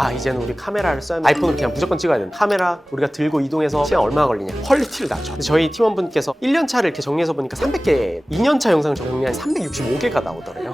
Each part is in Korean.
아 이제는 우리 카메라를 써야 아이폰으로 그냥 무조건 찍어야 된다 카메라 우리가 들고 이동해서 시간 얼마나 걸리냐 퀄리티를 낮춰 근데 저희 팀원분께서 1년차를 이렇게 정리해서 보니까 300개 2년차 영상을 정리한 365개가 나오더래요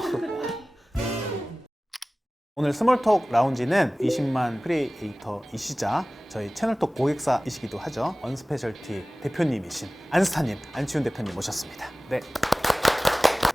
오늘 스몰톡 라운지는 20만 크리에이터이시자 저희 채널톡 고객사이시기도 하죠. 언스페셜티 대표님이신 안스타님, 안치훈 대표님 모셨습니다. 네.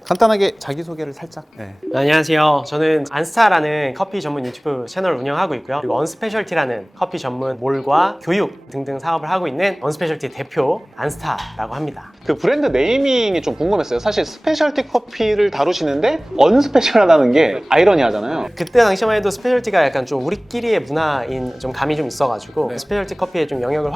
간단하게 자기소개를 살짝. 네. 안녕하세요 저는 안스타라는 커피 전문 유튜브 채널을 운영하고 있고요 그리고 언스페셜티라는 커피 전문 몰과 교육 등등 사업을 하고 있는 언스페셜티 대표 안스타라고 합니다 그 브랜드 네이밍이 좀 궁금했어요. 사실 스페셜티 커피를 다루시는데 언스페셜하다는 게 아이러니하잖아요. 그때 당시만 해도 스페셜티가 약간 좀 우리끼리의 문화인 좀 감이 좀 있어가지고 스페셜티 커피의 좀 영역을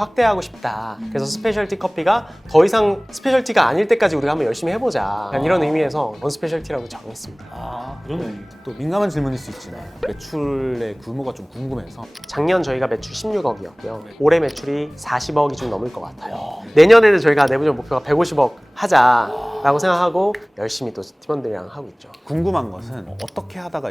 확대하고 싶다. 그래서 스페셜티 커피가 더 이상 스페셜티가 아닐 때까지 우리가 한번 열심히 해보자. 이런 의미에서 언스페셜티라고 정했습니다. 아, 그러면 또 민감한 질문일 수 있지만 매출의 규모가 좀 궁금해서 작년 저희가 매출 16억이었고요. 올해 매출이 40억이 좀 넘을 것 같아요. 내년에는 저희가 내부적 목표가 150억 하자라고 생각하고 열심히 또 팀원들이랑 하고 있죠. 궁금한 것은 어떻게 하다가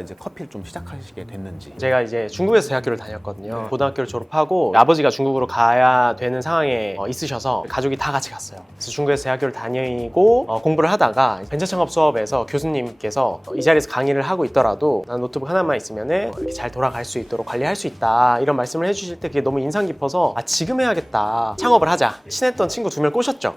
이제 커피를 좀 시작하시게 됐는지. 제가 이제 중국에서 대학교를 다녔거든요. 고등학교를 졸업하고 아버지가 중국으로 가야 되는 상황에 어, 있으셔서 가족이 다 같이 갔어요. 그래서 중국에서 대학교를 다니고 어, 공부를 하다가 벤처 창업 수업 에서 교수님께서 어, 이 자리에서 강의를 하고 있더라도 난 노트북 하나만 있으면 이렇게 잘 돌아갈 수 있도록 관리할 수 있다 이런 말씀을 해주실 때 그게 너무 인상 깊어서 아 지금 해야겠다 창업을 하자 친했던 친구 두 명 꼬셨죠.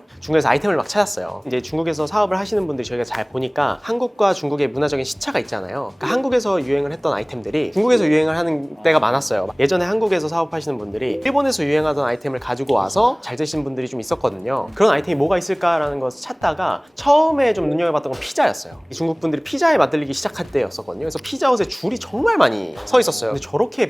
중국에서 아이템을 막 찾았어요. 이제 중국에서 사업을 하시는 분들이 저희가 잘 보니까 한국과 중국의 문화적인 시차가 있잖아요. 그러니까 한국에서 유행을 했던 아이템들이 중국에서 유행을 하는 때가 많았어요. 예전에 한국에서 사업하시는 분들이 일본에서 유행하던 아이템을 가지고 와서 잘 되시는 분들이 좀 있었거든요. 그런 아이템이 뭐가 있을까라는 것을 찾다가 처음에 좀 눈여겨봤던 건 피자 였어요. 이 중국 분들이 피자에 맛들리기 시작할 때였었거든요. 그래서 피자헛에 줄이 정말 많이 서 있었어요. 근데 저렇게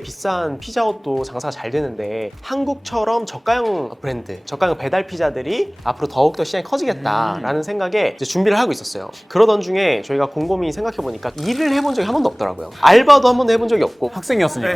비싼 피자헛도 장사가 잘 되는데 한국처럼 저가형 브랜드, 저가형 배달 피자들이 앞으로 더욱더 시장이 커지겠다라는 생각에 이제 준비를 하고 있었어요. 그러던 중에 저희가 곰곰이 생각해 보니까 일을 해본 적이 한 번도 없더라고요. 알바도 한 번도 해본 적이 없고 학생이었으니까.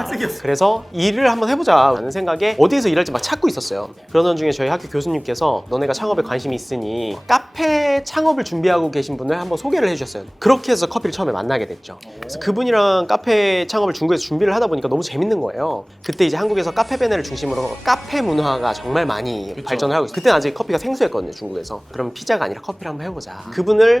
그래서 일을 한번 해보자라는 생각에 어디에서 일할지 막 찾고 있었어요. 그러던 중에 저희 학교 교수님께서 너네가 창업에 관심이 있으니 카페 창업을 준비하고 계신 분을 한번 소개를 해주셨어요. 그렇게 해서 커피를 처음에 만나게 됐죠. 그래서 그분이랑 카페 창업을 중국에서 준비를 하다 보니까 너무 재밌는 거예요. 그때 이제 한국에서 카페 베네를 중심으로 카페 문화가 정말 많이 발전을 하고 있어요. 그때는 아직 커피가 생소했거든요, 중국에서. 그럼 피자가 아니라 커피를 한번 해보자. 그분을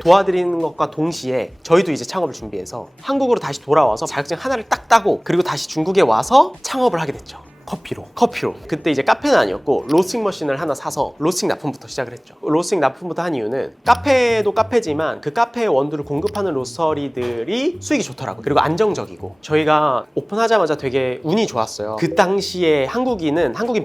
도와드리는 것과 동시에 저희도 이제 창업을 준비해서 한국으로 다시 돌아와서 자격증 하나를 딱 따고 그리고 다시 중국에 와서 창업을 하게 됐죠. 커피로. 커피로. 그때 이제 카페는 아니었고 로스팅 머신을 하나 사서 로스팅 납품부터 시작을 했죠. 로스팅 납품부터 한 이유는 카페도 카페지만 그 카페의 원두를 공급하는 로스터리들이 수익이 좋더라고요. 그리고 안정적이고 저희가 오픈하자마자 되게 운이 좋았어요. 그 당시에 한국인은 한국인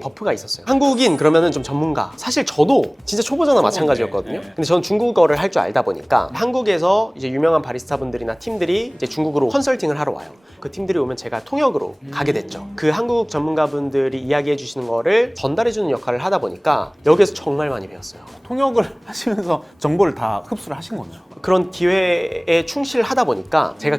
버프가 있었어요. 한국인 그러면은 좀 전문가. 사실 저도 진짜 초보자나 마찬가지였거든요. 근데 저는 중국어를 할 줄 알다 보니까 한국에서 이제 유명한 바리스타 분들이나 팀들이 이제 중국으로 컨설팅을 하러 와요. 그 팀들이 오면 제가 통역으로 가게 됐죠. 그 한국 전문가 분들이 이야기해 주시는 거를 전달해 주는 역할을 하다 보니까 여기에서 정말 많이 배웠어요. 통역을 하시면서 정보를 다 흡수를 하신 거죠. 그런 기회에 충실하다 보니까 제가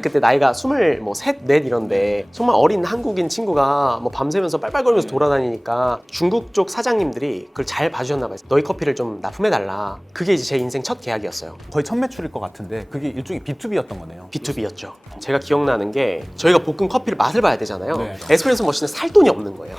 그때 나이가 스물 뭐 셋, 넷 이런데 정말 어린 한국인 친구가 뭐 밤새면서 빨빨거리면서 돌아다니니까 중국 쪽 사장님들이 그걸 잘 봐주셨나 봐요. 너희 커피를 좀 납품해 달라. 그게 이제 제 인생 첫 계약이었어요. 거의 첫 매출일 것 같은데 그게 일종의 B2B였던 거네요. B2B였죠. 제가 기억나는 게 저희가 볶은 커피를 맛을 봐야 되잖아요. 네. 에스프레소 머신에 살 돈이 없는 거예요. 我呀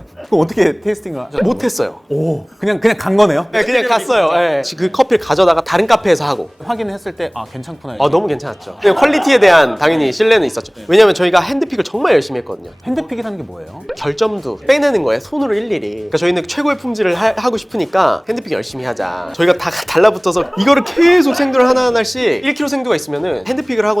그럼 어떻게 테이스팅을 하셨어요? 못했어요. 오, 그냥 그냥 간 거네요. 네, 그냥 갔어요. 네. 그 커피를 가져다가 다른 카페에서 하고. 확인을 했을 때 아 괜찮구나. 아, 너무 괜찮았죠. 근데 퀄리티에 대한 당연히 신뢰는 있었죠. 왜냐면 저희가 핸드픽을 정말 열심히 했거든요. 핸드픽이라는 게 뭐예요? 결점도 빼내는 거예요. 손으로 일일이. 그러니까 저희는 최고의 품질을 하, 고 싶으니까 핸드픽 열심히 하자. 저희가 다 달라붙어서 이거를 계속 생두를 하나하나씩 1kg 생두가 있으면은 핸드픽을 하고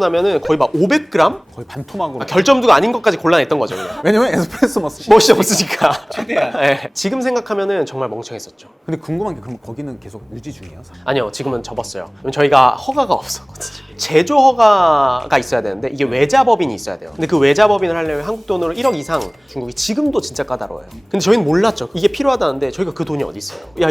나면은 거의 막 500g? 거의 반토막으로. 아, 결점두가 아닌 것까지 골라냈던 거죠. 그냥. 왜냐면 에스프레소 머신. 멋이 없으니까. 최대한. 지금 생각하면은 정말 멍청했었죠. 근데 궁금한 게 그럼 거기는 계속 유지 중이에요? 아니요, 지금은 접었어요. 왜냐면 저희가 허가가 없었거든요. 제조 허가가 있어야 되는데 이게 외자법인이 있어야 돼요. 근데 그 외자법인을 하려면 한국 돈으로 1억 이상 중국이 지금도 진짜 까다로워요. 근데 저희는 몰랐죠. 이게 필요하다는데 저희가 그 돈이 어디 있어요? 야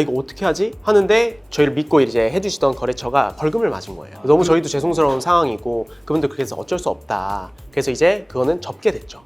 이거 어떻게 하지? 하는데 저희를 믿고 이제 해주시던 거래처가 벌금을 맞은 거예요. 너무 저희도 죄송스러운 상황이고 그분들 그래서 어쩔 수 없다. 그래서 이제 그거는 접게 됐죠.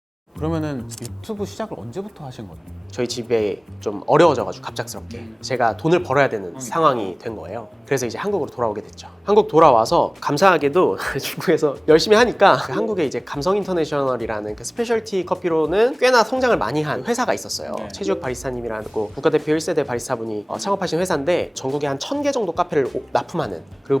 그러면은 유튜브 시작을 언제부터 하신 거예요? 저희 집에 좀 어려워져가지고 갑작스럽게 제가 돈을 벌어야 되는 상황이 된 거예요. 그래서 이제 한국으로 돌아오게 됐죠. 한국 돌아와서 감사하게도 중국에서 열심히 하니까 그 한국에 이제 감성 인터내셔널이라는 그 스페셜티 커피로는 꽤나 성장을 많이 한 회사가 있었어요. 최주혁 바리스타님이라고 국가대표 1세대 바리스타분이 어, 창업하신 회사인데 전국에 한 1000개 정도 카페를 오- 납품하는 그리고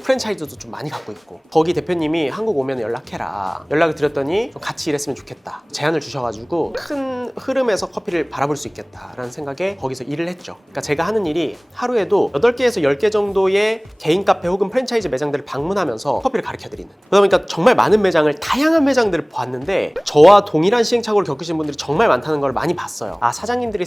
프랜차이즈도 좀 많이 갖고 있고 거기 대표님이 한국 오면 연락해라. 연락을 드렸더니 좀 같이 일했으면 좋겠다. 제안을 주 셔가지고 큰 흐름에서 커피를 바라볼 수 있겠다라는 생각에 거기서 일을 했죠. 그러니까 제가 하는 일이 하루에도 8개에서 10개 정도의 개인 카페 혹은 프랜차이즈 매장들을 방문하면서 커피를 가르쳐 드리는. 그러다 보니까 정말 많은 매장을 다양한 매장들을 봤는데 저와 동일한 시행착오를 겪으신 분들이 정말 많다는 걸 많이 봤어요. 아 사장님들이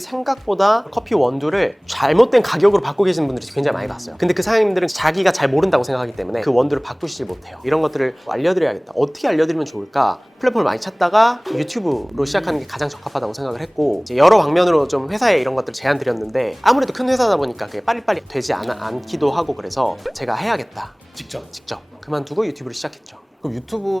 생각보다 커피 원두를 잘못된 가격으로 받고 계시는 분들이 굉장히 많이 봤어요. 근데 그 사장님들은 자기가 잘 모른다고 생각하기 때문에 그 원두를 바꾸시지 못해요. 이런 것들을 알려드려야겠다. 어떻게 알려드리면 좋을까? 플랫폼을 많이 찾다가 유튜브로 시작하는 게 가장 적합하다고 생각을 했고 이제 여러 방면으로 좀 회사에 이런 것들을 제안 드렸는데 아무래도 큰 회사다 보니까 그게 빨리빨리 되지 않, 않기도 하고 그래서 제가 해야겠다. 직접. 직접 그만두고 유튜브를 시작했죠. 그럼 유튜브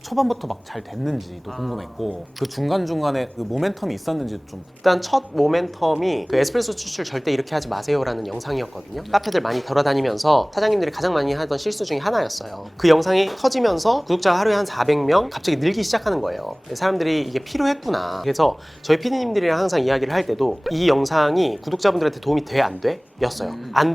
초반부터 막 잘 됐는지도 궁금했고 그 중간 중간에 그 모멘텀이 있었는지 좀 일단 첫 모멘텀이 그 에스프레소 추출 절대 이렇게 하지 마세요라는 영상이었거든요. 카페들 많이 돌아다니면서 사장님들이 가장 많이 하던 실수 중에 하나였어요. 그 영상이 터지면서 구독자가 하루에 한 400명 갑자기 늘기 시작하는 거예요. 사람들이 이게 필요했구나. 그래서 저희 PD님들이랑 항상 이야기를 할 때도 이 영상이 구독자분들한테 도움이 돼 안 돼? 였어요. 안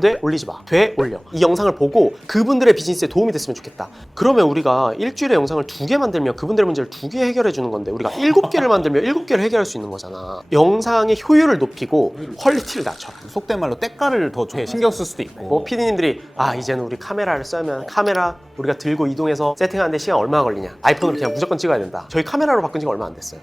돼? 올리지 마. 돼? 올려. 이 영상을 보고 그분들의 비즈니스에 도움이 됐으면 좋겠다. 그러면 우리가 일주일에 영상을 두 개 만들면 그분들의 문제를 두 개 해결해 주는 건데 우리가 일곱 개를 만들면 일곱 개를 해결할 수 있는 거잖아. 영상의 효율을 높이고 퀄리티를 낮춰. 속된 말로 때깔을 더 좋게 신경 쓸 수도 있고 뭐 PD님들이 아 이제는 우리 카메라를 쓰면 카메라 우리가 들고 이동해서 세팅하는데 시간 얼마 걸리냐 아이폰으로 그냥 무조건 찍어야 된다 저희 카메라로 바꾼 지가 얼마 안 됐어요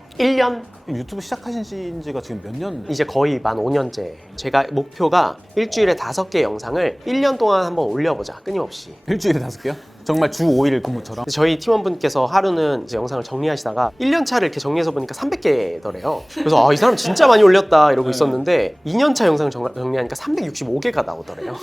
1년 유튜브 시작하신 지가 지금 몇 년? 이제 거의 만 5년째 제가 목표가 일주 일에 다섯 개 영상을 1년 동안 한번 올려보자 끊임없이 일주일에 다섯 개요? 정말 주 5일 근무처럼? 근데 저희 팀원분께서 하루는 이제 영상을 정리하시다가 1년 차를 이렇게 정리해서 보니까 300개더래요. 그래서 아, 이 사람 진짜 많이 올렸다 이러고 있었는데 2년 차 영상 정, 정리하니까 365개가 나오더래요.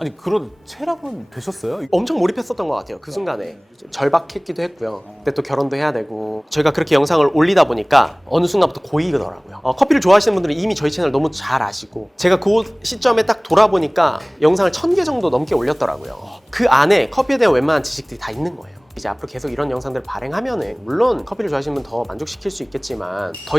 아니 그런 체력은 되셨어요? 엄청 몰입했었던 것 같아요. 그 순간에 절박했기도 했고요. 근데 또 결혼도 해야 되고 저희가 그렇게 영상을 올리다 보니까 어느 순간부터 고이더라고요. 어, 커피를 좋아하시는 분들은 이미 저희 채널 너무 잘 아시고 제가 그 시점에 딱 돌아보니까 영상을 천 개 정도 넘게 올렸더라고요. 그 안에 커피에 대한 웬만한 지식들이 다 있는 거예요. 이제 앞으로 계속 이런 영상들을 발행하면은 물론 커피를 좋아하시는 분 더 만족시킬 수 있겠지만 더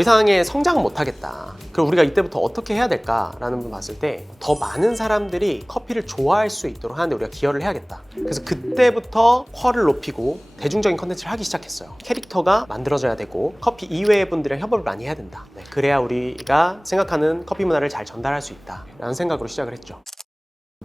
이상의 성장은 못 하겠다. 그럼 우리가 이때부터 어떻게 해야 될까라는 분 봤을 때 더 많은 사람들이 커피를 좋아할 수 있도록 하는데 우리가 기여를 해야겠다. 그래서 그때부터 퀄을 높이고 대중적인 컨텐츠를 하기 시작했어요. 캐릭터가 만들어져야 되고 커피 이외의 분들이랑 협업을 많이 해야 된다. 네, 그래야 우리가 생각하는 커피 문화를 잘 전달할 수 있다라는 생각으로 시작을 했죠.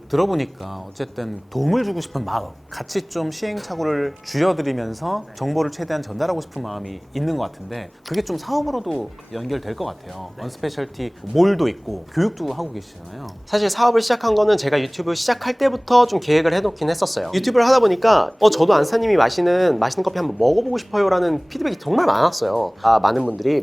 들어보니까 어쨌든 도움을 주고 싶은 마음 같이 좀 시행착오를 줄여드리면서 정보를 최대한 전달하고 싶은 마음이 있는 것 같은데 그게 좀 사업으로도 연결될 것 같아요 언스페셜티 몰도 있고 교육도 하고 계시잖아요 사실 사업을 시작한 거는 제가 유튜브 시작할 때부터 좀 계획을 해놓긴 했었어요. 유튜브를 하다 보니까 어 저도 안사님이 마시는 맛있는 커피 한번 먹어보고 싶어요 라는 피드백이 정말 많았어요. 아 많은 분들이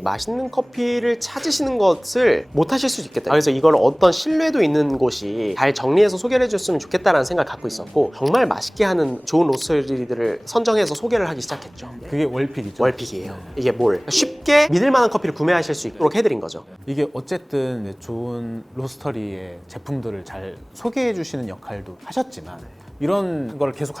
맛있는 커피를 찾으시는 것을 못 하실 수 있겠다. 그래서 이걸 어떤 신뢰도 있는 곳이 잘 정리해서 소개 를 해줬으면 좋겠다라는 생각을 갖고 있었고 정말 맛있게 하는 좋은 로스터리들을 선정해서 소개를 하기 시작했죠. 그게 월픽이죠 월픽이에요. 이게 뭘 쉽게 믿을 만한 커피를 구매하실 수 있도록 해드린 거죠. 이게 어쨌든 이제 좋은 로스터리의 제품들을 잘 소개해 주시는 역할도 하셨지만 이런 걸 계속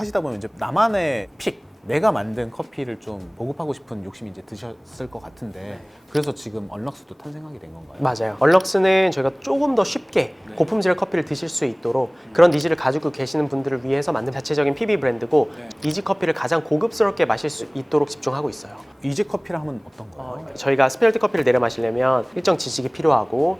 하시다 보면 이제 나만의 픽 내가 만든 커피를 좀 보급하고 싶은 욕심이 이제 드셨을 것 같은데 그래서 지금 언럭스도 탄생하게 된 건가요? 맞아요. 얼럭스는 저희가 조금 더 쉽게 고품질의 커피를 드실 수 있도록 그런 니즈를 가지고 계시는 분들을 위해서 만든 자체적인 PB 브랜드고 이지 커피를 가장 고급스럽게 마실 수 있도록 집중하고 있어요. 이지 커피를 하면 어떤 거예요? 저희가 스페셜티 커피를 내려 마시려면 일정 지식이 필요하고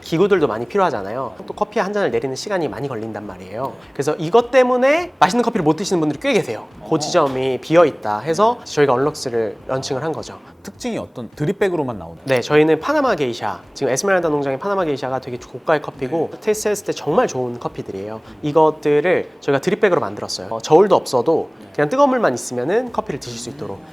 기구들도 많이 필요하잖아요. 또 커피 한 잔을 내리는 시간이 많이 걸린단 말이에요. 그래서 이것 때문에 맛있는 커피를 못 드시는 분들이 꽤 계세요. 그 지점이 비어 있다 해서 저희가 얼럭스를 런칭을 한 거죠. 특징이 어떤 드립백으로만 나오나요? 네, 저희는 파나마 게이샤. 지금 에스메랄다 농장의 파나마 게이샤가 되게 고가의 커피고 테이스트 했을 때 정말 좋은 커피들이에요. 이것들을 저희가 드립백으로 만들었어요. 어, 저울도 없어도 그냥 뜨거운 물만 있으면은 커피를 드실 수 있도록.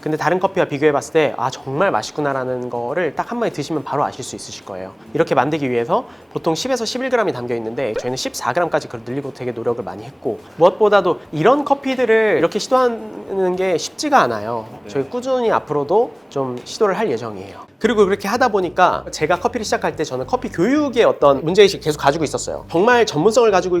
근데 다른 커피와 비교해 봤을 때 아, 정말 맛있구나라는 거를 딱한 번에 드시면 바로 아실 수 있으실 거예요. 이렇게 만들기 위해서 보통 10에서 11g이 담겨 있는데 저희는 14g까지 그걸 늘리고 되게 노력을 많이 했고 무엇보다도 이런 커피들을 이렇게 시도하는 게 쉽지가 않아요. 저희 꾸준히 앞으로도 좀좀 시도를 할 예정이에요. 그리고 그렇게 하다 보니까 제가 커피를 시작할 때 저는 커피 교육의 어떤 문제의식 계속 가지고 있었어요. 정말 전문성을 가지고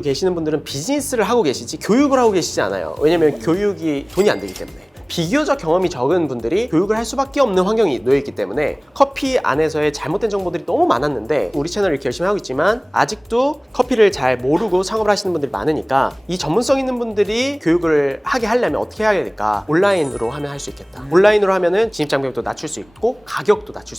계시는 분들은 비즈니스를 하고 계시지 교육을 하고 계시지 않아요. 왜냐면 교육이 돈이 안 들기 때문에. 비교적 경험이 적은 분들이 교육을 할 수밖에 없는 환경이 놓여 있기 때문에 커피 안에서의 잘못된 정보들이 너무 많았는데 우리 채널을 이렇게 열심히 하고 있지만 아직도 커피를 잘 모르고 창업을 하시는 분들이 많으니까 이 전문성 있는 분들이 교육을 하게 하려면 어떻게 해야 될까? 온라인으로 하면 할 수 있겠다. 온라인으로 하면은 진입 장벽도 낮출 수 있고 가격도 낮출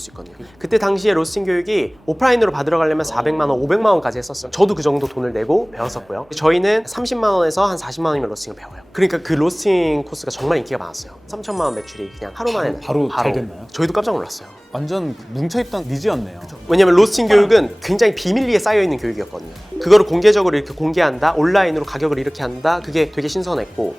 수 있거든요. 그때 당시에 로스팅 교육이 오프라인으로 받으러 가려면 400만 원 500만 원까지 했었어요. 저도 그 정도 돈을 내고 배웠었고요. 저희는 30만 원에서 한 40만 원이면 로스팅을 배워요. 그러니까 그 로스팅 코스가 정말 인기가 많았어요 3천만 원 매출이 그냥 하루 만에 바로 잘 됐나요? 저희도 깜짝 놀랐어요 완전 뭉쳐있던 니즈였네요. 왜냐면 로스팅 교육은 굉장히 비밀리에 쌓여 있는 교육이었거든요. 그거를 공개적으로 이렇게 공개한다, 온라인으로 가격을 이렇게 한다, 그게 되게 신선했고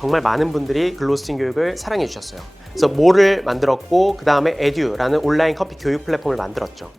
정말 많은 분들이 그 로스팅 교육을 사랑해 주셨어요. 그래서 뭐를 만들었고 그 다음에 에듀라는 온라인 커피 교육 플랫폼을 만들었죠.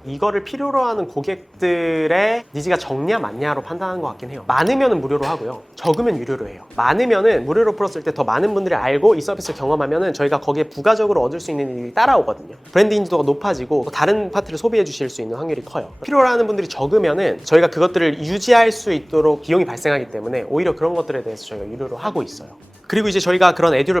이거를 필요로 하는 고객들의 니즈가 적냐 많냐로 판단하는 것 같긴 해요. 많으면 무료로 하고요. 적으면 유료로 해요. 많으면은 무료로 풀었을 때 더 많은 분들이 알고 이 서비스를 경험하면은 저희가 거기에 부가적으로 얻을 수 있는 일이 따라오거든요. 브랜드 인지도가 높아지고 또 다른 파트를 소비해 주실 수 있는 확률이 커요. 필요로 하는 분들이 적으면은 저희가 그것들을 유지할 수 있도록 비용이 발생하기 때문에 오히려 그런 것들에 대해서 저희가 유료로 하고 있어요. 그리고 이제 저희가 그런 에듀를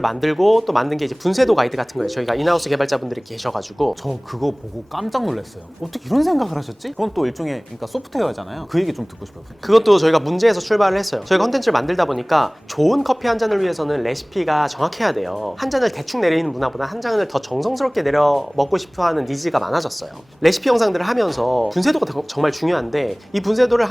만들고 또 만든 게 이제 분쇄도 가이드 같은 거예요. 저희가 인하우스 개발자분들이 계셔가지고 저 그거 보고 깜짝 놀랐어요. 어떻게 이런 생각을 하셨지? 그건 또 일종의 그러니까 소프트웨어잖아요. 그 얘기 좀 듣고 싶어요. 그것도 저희가 문제에서 출발을 했어요. 저희가 컨텐츠를 만들다 보니까 좋은 커피 한 잔을 위해서는 레시피가 정확해야 돼요. 한 잔을 대충 내리는 문화보다 한 잔을 더 정성스럽게 내려 먹고 싶어 하는 니즈가 많아졌어요. 레시피 영상들을 하면서 분쇄도가 더- 정말 중요한데 이 분쇄도를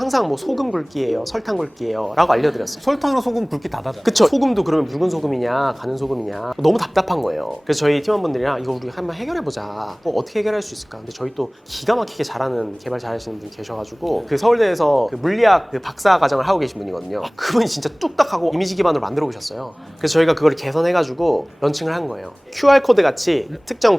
항상 뭐 소금 굵기예요, 설탕 굵기예요 라고 알려드렸어요. 설탕이랑 소금 굵기 다 다르죠. 그쵸 소금도 그러면 묽은 소금이냐 가는 소금이냐. 너무 답답한 거예요. 그래서 저희 팀원분들이랑 이거 우리 한번 해결해 보자. 뭐 어떻게 해결할 수 있을까? 근데 저희 또 기가 막히게 잘하는 개발 잘하시는 분이 계셔가지고 그 서울대에서 그 물리학 그 박사 과정을 하고 계신 분이거든요. 그분이 진짜 뚝딱하고 이미지 기반으로 만들어 보셨어요. 그래서 저희가 그걸 개선해가지고 런칭을 한 거예요. QR 코드 같이 특정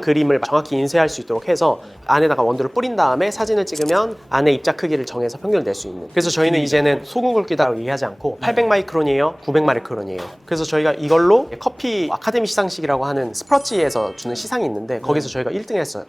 그림을 정확히 인쇄할 수 있도록 해서 안에다가 원두를 뿌린 다음에 사진을 찍으면 안에 입자 크기를 정해서 평균을 낼 수 있는. 그래서 저희는 이제는 소금 굵기다라고 얘기하지 않고 800 마이크론이에요 900 마이크론이에요. 그래서 저희 가 이걸로 커피 아카데미 시상식이라고 하는 스프러치에서 주는 시상이 있는데 거기서 저희가 1등 했어요.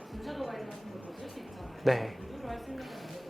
네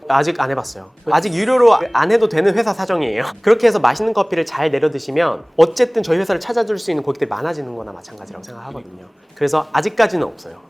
아직 안 해봤어요. 아직 유료로 안 해도 되는 회사 사정이에요. 그렇게 해서 맛있는 커피를 잘 내려 드시면 어쨌든 저희 회사를 찾아줄 수 있는 고객들이 많아지는 거나 마찬가지라고 생각하거든요. 그래서 아직까지는 없어요.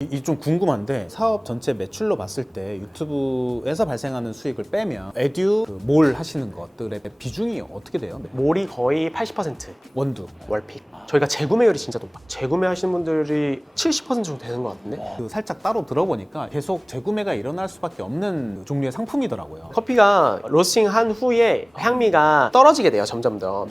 이 좀 궁금한데 사업 전체 매출로 봤을 때 유튜브에서 발생하는 수익을 빼면 에듀 그 몰 하시는 것들의 비중이 어떻게 돼요? 몰이 거의 80% 원두. 월픽. 저희가 재구매율이 진짜 높아. 재구매 하시는 분들이 70% 정도 되는 것 같은데? 그 살짝 따로 들어보니까 계속 재구매가 일어날 수밖에 없는 종류의 상품이더라고요. 커피가 로스팅 한 후에 향미가 떨어지게 돼요 점점 더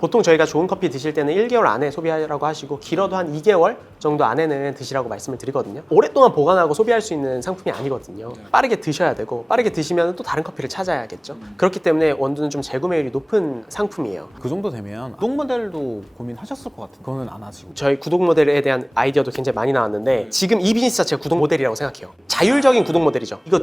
보통 저희가 좋은 커피 드실 때는 1개월 안에 소비하라고 하시고 길어도 한 2개월 정도 안에는 드시라고 말씀을 드리거든요 오랫동안 보관하고 소비할 수 있는 상품이 아니거든요 빠르게 드셔야 되고 빠르게 드시면 또 다른 커피를 찾아야겠죠 그렇기 때문에 원두는 좀 재구매율이 높은 상품이에요 그 정도 되면 구독 모델도 고민하셨을 것 같은데 그거는 안 하시고 저희 구독 모델에 대한 아이디어도 굉장히 많이 나왔는데 지금 이 비즈니스 자체가 구독 모델이라고 생각해요. 자율적인 구독 모델이죠. 이거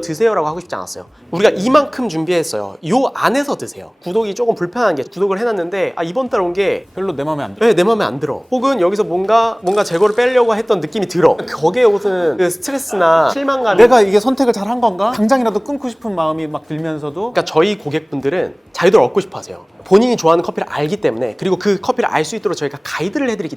드세요라고 하고 싶지 않았어요. 우리가 이만큼 준비했어요. 요 안에서 드세요. 구독이 조금 불편한 게 구독을 해놨는데 아 이번 달 온 게 별로 내 마음에 안 들어. 네, 내 마음에 안 들어. 혹은 여기서 뭔가 뭔가 재고를 빼 려고 했던 느낌이 들어. 거기에 옷은 그 스트레스나 실망감. 내가 이게 선택을 잘 한 건가? 당장이라도 끊고 싶은 마음이 막 들면서도 그러니까 저희 고객분들은 자유도를 얻고 싶어 하세요. 본인이 좋아하는 커피를 알기 때문에 그리고 그 커피를 알 수 있도록 저희가 가이드를 해드리기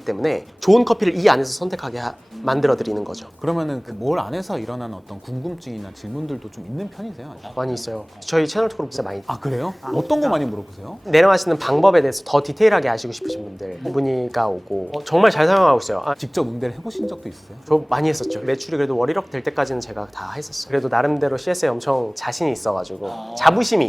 때문에 좋은 커피를 이 안에서 선택하게 하- 만들어 드리는 거죠. 그러면은 그몰 안에서 일어나는 어떤 궁금증이나 질문들도 좀 있는 편이세요? 많이 있어요. 저희 채널 톡으로 진짜 많이 아 그래요? 어떤 거 많이 물어보세요? 내려마시는 방법에 대해서 더 디테일하게 아시고 싶으신 분들 문의가 오고 어, 정말 잘 사용하고 있어요. 아, 직접 응대를 해보신 적도 있으세요? 저 많이 했었죠. 매출이 그래도 월일억 될 때까지는 제가 다 했었어요. 그래도 나름대로 CS에 엄청 자신이 있어가지고 자부심이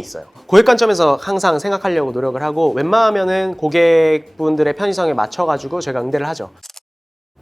있어요. 고객 관점에서 항상 생각하려고 노력을 하고 웬만하면은 고객분들의 편의성에 맞춰가지고 제가 응대를 하죠.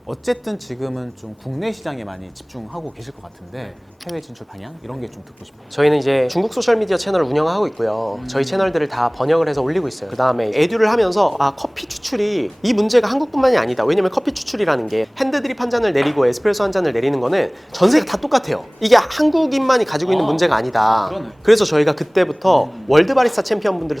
어쨌든 지금은 좀 국내 시장에 많이 집중하고 계실 것 같은데 해외 진출 방향 이런 게 좀 듣고 싶어요. 저희는 이제 중국 소셜미디어 채널을 운영하고 있고요. 저희 채널들을 다 번역을 해서 올리고 있어요. 그 다음에 에듀를 하면서 아 커피 추출이 이 문제가 한국뿐만이 아니다. 왜냐면 커피 추출이라는 게 핸드드립 한 잔을 내리고 에스프레소 한 잔을 내리는 거는 전 세계 다 똑같아요. 이게 한국인만이 가지고 있는 문제가 아니다. 그러네. 그래서 저희가 그때부터 월드 바리스타 챔피언 분들을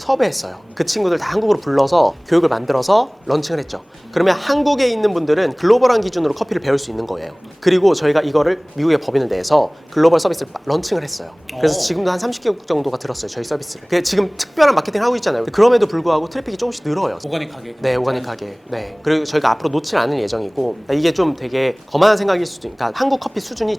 섭외했어요. 그 친구들 다 한국으로 불러서 교육을 만들어서 런칭을 했죠. 그러면 한국에 있는 분들은 글로벌한 기준으로 커피를 배울 수 있는 거예요. 그리고 저희가 이거를 미국의 법인을 내서 글로벌 서비스를 런칭을 했어요. 그래서 지금도 한 30개국 정도가 들었어요. 저희 서비스를. 그게 지금 특별한 마케팅을 하고 있잖아요. 그럼에도 불구하고 트래픽이 조금씩 늘어요. 오가닉하게. 네, 오가닉하게. 네. 그리고 저희가 앞으로 놓지 않을 예정이고 이게 좀 되게 거만한 생각일 수도 있 그러니까 한국 커피 수준이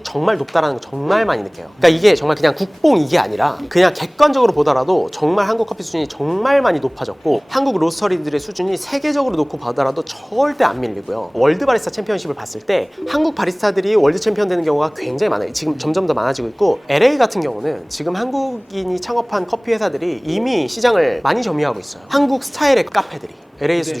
정말 높다라는 거 정말 많이 느껴요. 그러니까 이게 정말 그냥 국뽕 이게 아니라 그냥 객관적으로 보더라도 정말 한국 커피 수준이 정말 많이 높아졌고 한국 로스터리들의 수준이 세계적으로 놓고 보더라도 절대 안 밀리고요. 월드 바리스타 챔피언십을 봤을 때 한국 바리스타들이 월드 챔피언 되는 경우가 굉장히 많아요. 지금 점점 더 많아지고 있고 LA 같은 경우는 지금 한국인이 창업한 커피 회사들이 이미 시장을 많이 점유하고 있어요. 한국 스타일의 카페들이 LA에서 도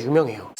유명해요.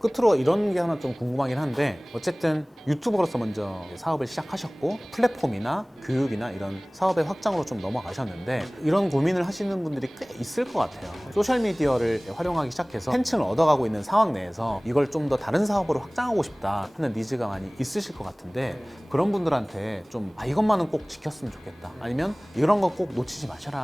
끝으로 이런 게 하나 좀 궁금하긴 한데 어쨌든 유튜버로서 먼저 사업을 시작하셨고 플랫폼이나 교육이나 이런 사업의 확장으로 좀 넘어가셨는데 이런 고민을 하시는 분들이 꽤 있을 것 같아요. 소셜 미디어를 활용하기 시작해서 팬층을 얻어가고 있는 상황 내에서 이걸 좀 더 다른 사업으로 확장하고 싶다 하는 니즈가 많이 있으실 것 같은데 그런 분들한테 좀 아, 이것만은 꼭 지켰으면 좋겠다 아니면 이런 거 꼭 놓치지 마셔라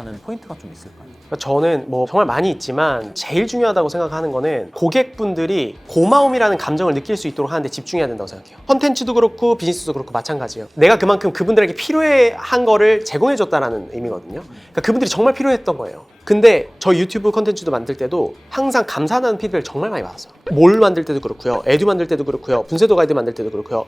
하는 포인트가 좀 있을까요? 그러니까 저는 뭐 정말 많이 있지만 제일 중요하다고 생각하는 거는 고객분들이 고 마움이라는 감정을 느낄 수 있도록 하는데 집중해야 된다고 생각해요. 컨텐츠도 그렇고 비즈니스도 그렇고 마찬가지예요. 내가 그만큼 그분들에게 필요한 거를 제공해줬다라는 의미거든요. 그러니까 그분들이 정말 필요했던 거예요. 근데 저 유튜브 컨텐츠도 만들 때도 항상 감사하다는 피드백을 정말 많이 받았어요. 뭘 만들 때도 그렇고요. 에듀 만들 때도 그렇고요. 분쇄도 가이드 만들 때도 그렇고요.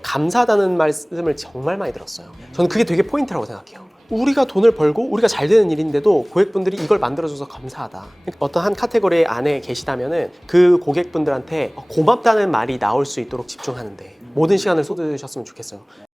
감사하다는 말씀을 정말 많이 들었어요. 저는 그게 되게 포인트라고 생각해요. 우리가 돈을 벌고 우리가 잘 되는 일인데도 고객분들이 이걸 만들어줘서 감사하다. 어떤 한 카테고리 안에 계시다면은 그 고객분들한테 고맙다는 말이 나올 수 있도록 집중하는데 모든 시간을 쏟으셨으면 좋겠어요.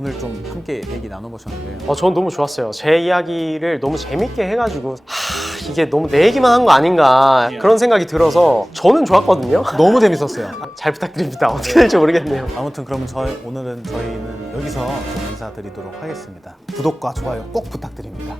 오늘 좀 함께 얘기 나눠보셨는데 어, 전 너무 좋았어요. 제 이야기를 너무 재밌게 해가지고 하, 이게 너무 내 얘기만 한 거 아닌가 그런 생각이 들어서 저는 좋았거든요. 너무 재밌었어요. 잘 부탁드립니다. 어떻게 될지 모르겠네요. 아무튼 그러면 저희 오늘은 저희는 여기서 좀 인사드리도록 하겠습니다. 구독과 좋아요 꼭 부탁드립니다.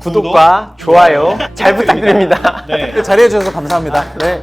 구독과 좋아요 잘 부탁드립니다. 자리해 주셔서 감사합니다. 네.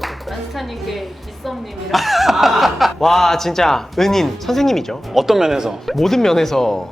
와 진짜 은인 선생님이죠. 어떤 면에서? 모든 면에서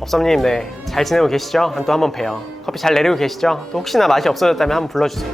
업sam님 네 잘 지내고 계시죠? 또 한번 봬요. 커피 잘 내리고 계시죠? 또 혹시나 맛이 없어졌다면 한번 불러주세요.